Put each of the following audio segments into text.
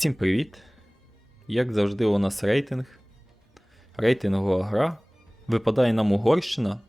Всім привіт! Як завжди, у нас рейтинг. Рейтингова гра. Випадає нам Угорщина.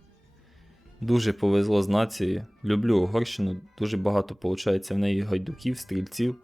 Дуже повезло з нацією. Люблю Угорщину, дуже багато виходить в неї гайдуків, стрільців.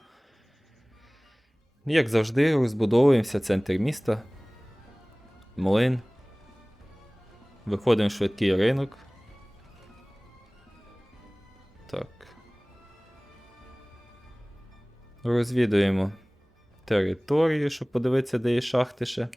Як завжди, розбудовуємося центр міста. Млин. Виходимо в швидкий ринок. Так. Розвідуємо територію, щоб подивитися, де є шахти ще.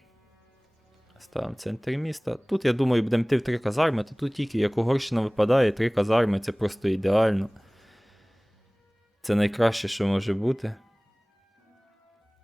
Ставимо центр міста. Тут, я думаю, будемо йти в три казарми, то тут тільки як Угорщина випадає, три казарми це просто ідеально. Це найкраще, що може бути.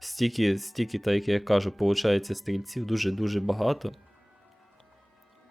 Стільки, стільки, так як я кажу, виходить стрільців дуже-дуже багато.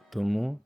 Тому.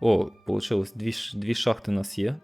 О, вийшло, дві, дві шахти у нас є.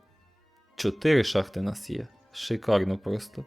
Чотири шахти у нас є. Шикарно просто.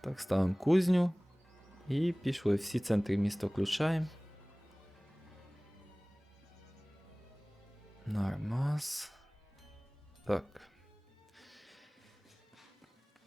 Так, ставимо кузню. І пішли. Всі центри міста включаємо. Нормас. Так.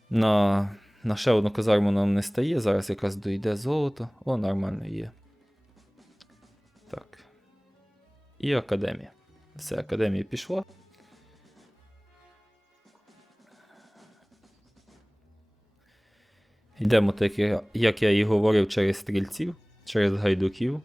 На, на ще одну казарму нам не стає. Зараз якраз дойде золото. О, нормально є. Так. І академія. Все, академія пішла. Йдемо так, як я і говорив, через стрільців, через гайдуків.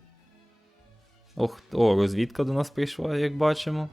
Ох, о, розвідка до нас прийшла, як бачимо.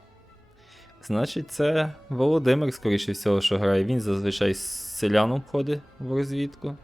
Значить, це Володимир, скоріше всього, що грає. Він зазвичай з селяном ходить в розвідку.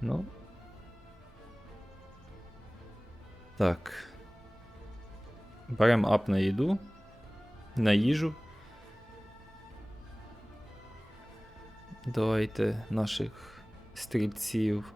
Ну. Так. Беремо ап на їду. На їжу. Давайте наших стрільців.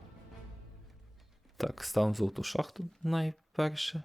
Так, ставимо золоту шахту найперше.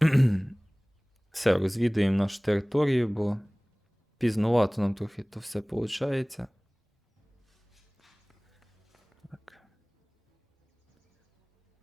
Все, розвідуємо нашу територію, бо пізнувато нам трохи то все виходить.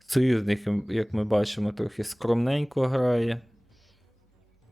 Союзник, як ми бачимо, трохи скромненько грає.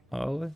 Але.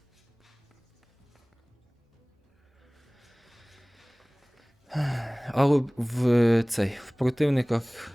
Але в цей в противниках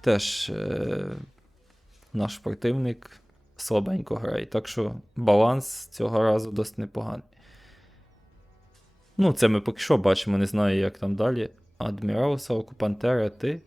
теж е, наш противник слабенько грає. Так що баланс цього разу досить непоганий. Ну, це ми поки що бачимо, не знаю, як там далі. Адмірауса, Окупантера, ти.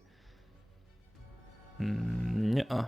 Ні-а.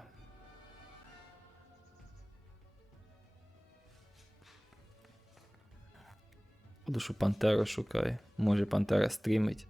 Буду, що Пантера шукає. Може Пантера стрімить.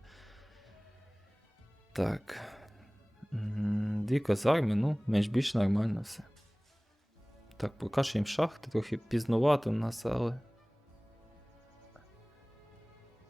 Так. Дві казарми, ну, менш більш нормально все. Так, покажемо шахти, трохи пізнувато у нас, але.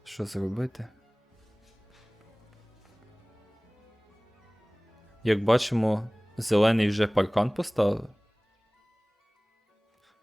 Що зробити? Як бачимо, зелений вже паркан поставив.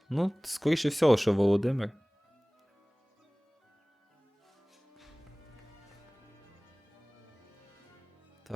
Ну, скоріше всього, що Володимир.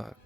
Так.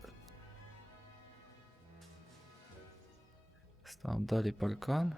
Став далі паркан.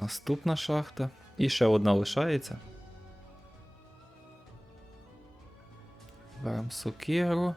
Наступна шахта. І ще одна лишається. Беремо сокиру.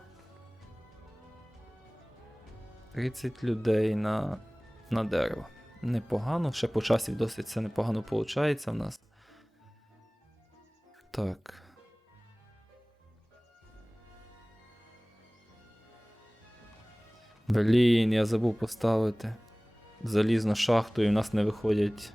30 людей на, на дерево. Непогано. Ще по часі досить це непогано виходить в нас. Так. Блін, я забув поставити залізну шахту і в нас не виходять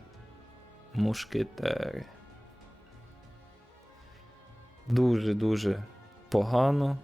мушкетери. Дуже-дуже погано.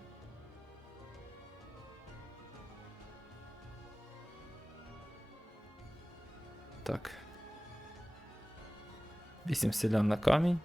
Так. Вісім селян на камінь.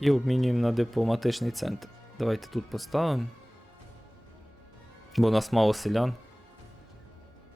І обмінюємо на дипломатичний центр. Давайте тут поставимо. Бо у нас мало селян.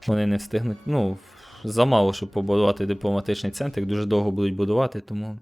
Вони не встигнуть. Ну, замало, щоб побудувати дипломатичний центр. Дуже довго будуть будувати, тому.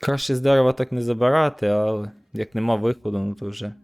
Краще з дерева так не забирати, але як нема виходу, ну то вже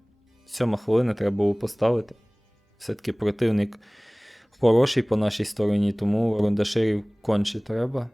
сьома хвилина треба було поставити. Все-таки противник хороший по нашій стороні, тому рундаширів конче треба.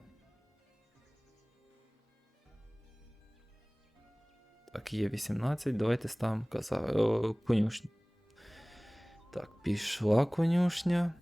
Так, є 18, давайте ставимо каза... о, конюшню. Так, пішла конюшня.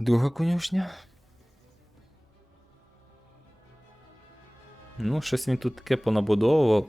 Друга конюшня. Ну, щось він тут таке понабудовував.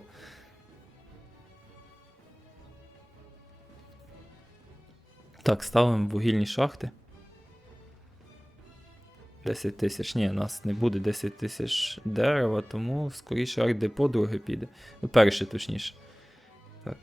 Так, ставимо вугільні шахти. 10 тисяч. Ні, у нас не буде 10 тисяч дерева, тому скоріше арт-депо друге піде. Ну, перше точніше. Так.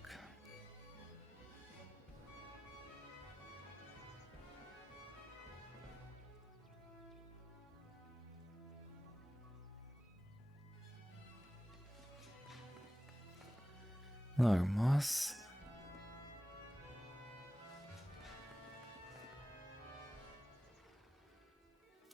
Нормас.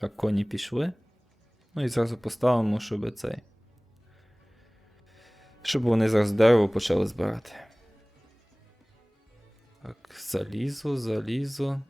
Так, коні пішли. Ну і зразу поставимо, щоб цей. Щоб вони зараз дерево почали збирати. Так, залізо, залізо.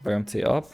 Беремо цей ап.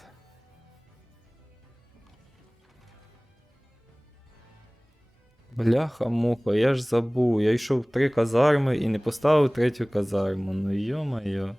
Бляха муха, я ж забув. Я йшов в три казарми і не поставив третю казарму. Ну йо-моє.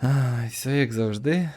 Ай, все як завжди.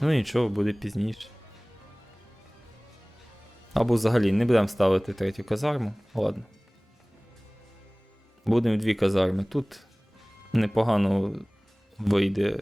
Ну нічого, буде пізніше. Або взагалі не будемо ставити третю казарму. Ладно. Будемо дві казарми. Тут непогано вийде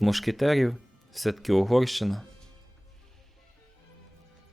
мушкетерів. Все-таки Угорщина.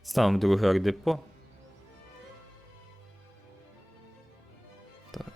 Ставимо друге ардепо. Так.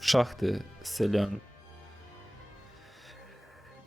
В шахти селян.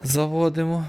Заводимо.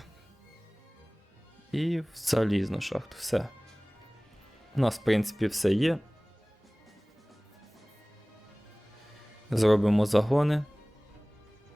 І в залізну шахту. Все. У нас, в принципі, все є. Зробимо загони.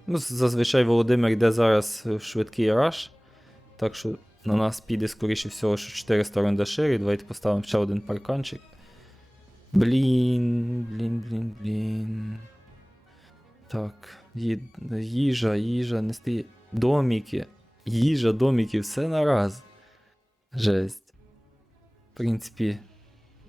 Ну, зазвичай Володимир йде зараз в швидкий раш. Так що на нас піде, скоріше всього, що 400 рундаширів. Давайте поставимо ще один парканчик. Блін, блін, блін, блін. Так, їжа, їжа, не стає. Доміки. Їжа, доміки, все на раз. Жесть. В принципі,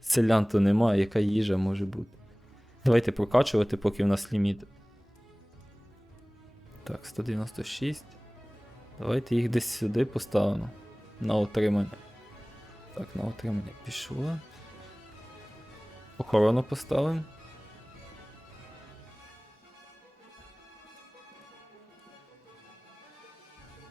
селян то немає, яка їжа може бути. Давайте прокачувати, поки в нас ліміт. Так, 196. Давайте їх десь сюди поставимо. На отримання. Так, на отримання пішло. Охорону поставимо.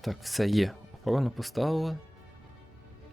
Так, все є. Охорону поставили.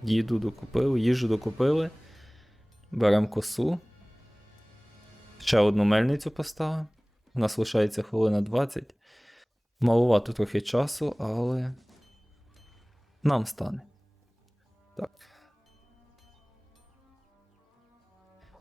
Їду докупили, їжу докупили. Беремо косу. Ще одну мельницю поставимо. У нас лишається хвилина 20. Малувато трохи часу, але нам стане. Так.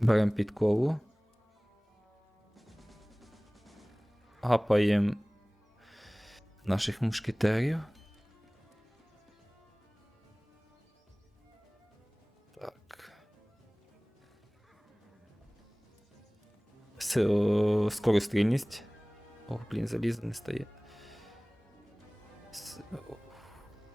Беремо підкову. Гапаємо наших мушкетерів. Так. С- о, блін, залізо не стає.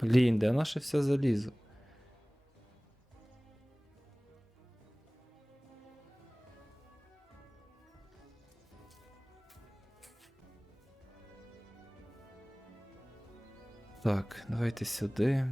Блін, де наше все залізо? Так, давайте сюди.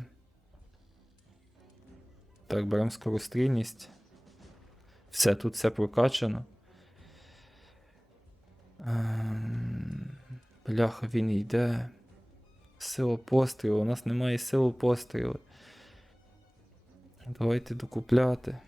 Так, беремо скорострільність. Все, тут все прокачано. Ем, Бляха, він йде. Сила пострілу. У нас немає сили пострілу. Давайте докупляти.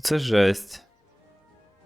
Це жесть.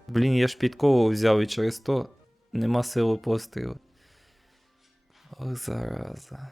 Блін, я ж підкову взяв і через то нема сили пострілу. Ох, зараза.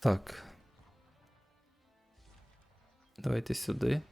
Так. Давайте сюди.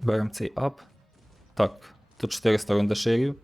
Беремо цей ап. Так, тут 400 рундаширів.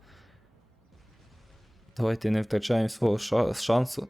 Давайте не втрачаємо свого шансу.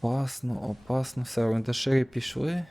Опасно, опасно, все, рундашири пішли.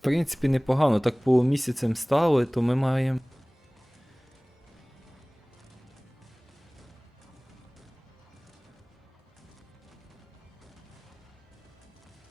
В принципі, непогано, так полумісяцем стали, то ми маємо.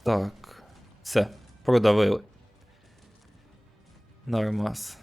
Так. Все, продавили. Нормас.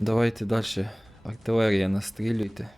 Давайте далі. Артилерія настрілюйте.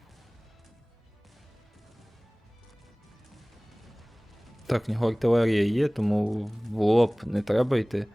Так, в нього артилерія є, тому в лоб не треба йти.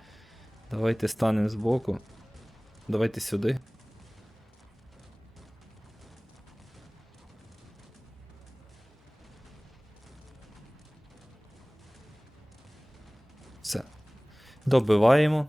Давайте станемо збоку. Давайте сюди. Все. Добиваємо.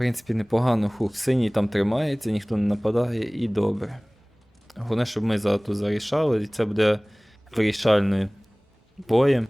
Принципі, непогано хух. Синій там тримається, ніхто не нападає і добре. Головне, щоб ми за тут зарішали, і це буде вирішальною боєм.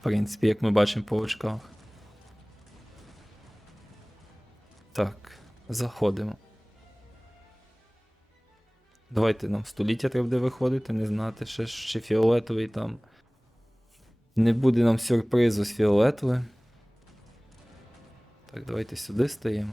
В принципі, як ми бачимо по очках. Так, заходимо. Давайте нам століття треба буде виходити, не знати, ще, чи фіолетовий там. Не буде нам сюрпризу з фіолетовим. Так, давайте сюди стаємо.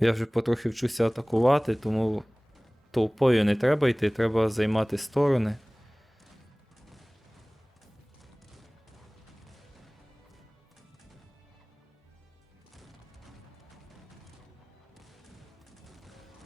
Я вже потрохи вчуся атакувати, тому толпою не треба йти, треба займати сторони.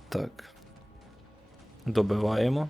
Так. Добиваємо.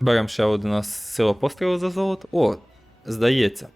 Беремо ще один сила пострілу за золото. О, здається.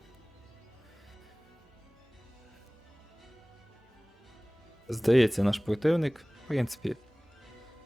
Здається, наш противник. В принципі,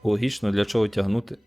логічно для чого тягнути.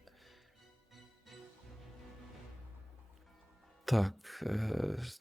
Так, е,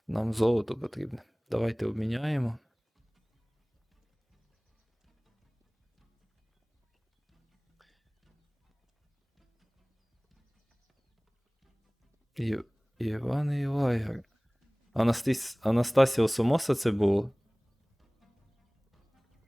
нам золото потрібне. Давайте обміняємо. І, Іван і Лагер. Анастас... Анастасіо Сомоса це було.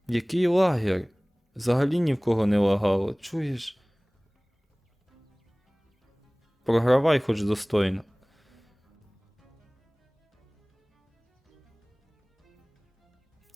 Який лагер? Взагалі ні в кого не лагало. Чуєш? Програвай хоч достойно.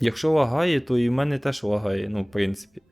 Якщо лагає, то і в мене теж лагає, ну, в принципі.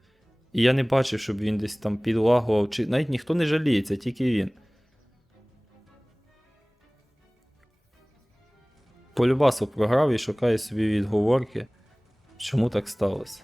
І я не бачив, щоб він десь там підлагував, чи навіть ніхто не жаліється, тільки він. Полюбасу програв і шукає собі відговорки, чому так сталося.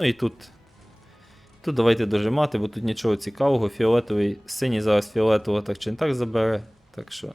Ну і тут. Тут давайте дожимати, бо тут нічого цікавого. Фіолетовий, синій зараз фіолетово так чи не так забере. Так що.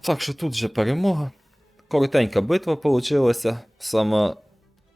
Так що тут вже перемога. Коротенька битва вийшла. Сама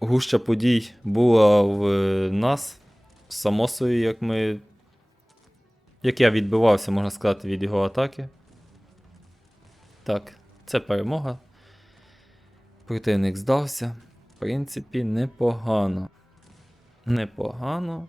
гуща подій була в нас. з Самосою, як ми. Як я відбивався, можна сказати, від його атаки. Так, це перемога. Противник здався. В принципі, непогано. Непогано.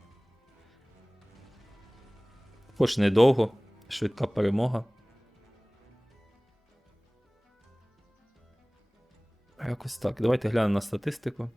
Хоч недовго. Швидка перемога. Якось так. Давайте глянемо на статистику.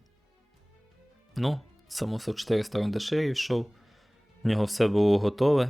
Ну, Самосов 400 рундаширів йшов. У нього все було готове.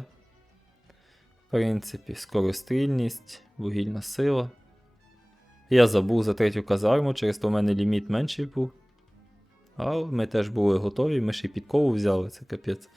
Принципі, скорострільність, вугільна сила. Я забув за третю казарму, через то в мене ліміт менший був. А ми теж були готові, ми ще й підкову взяли, це капець.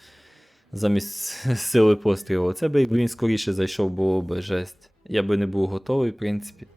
Замість сили пострілу. Це би він скоріше зайшов, було б жесть. Я би не був готовий, в принципі.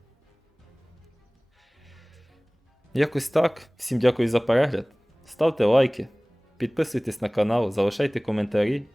Якось так. Всім дякую за перегляд. Ставте лайки, підписуйтесь на канал, залишайте коментарі.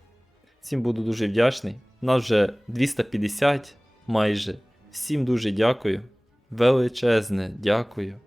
Всім буду дуже вдячний. Нас вже 250 майже. Всім дуже дякую. Величезне дякую.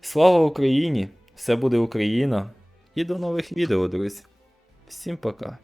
Слава Україні! Все буде Україна! І до нових відео, друзі. Всім пока.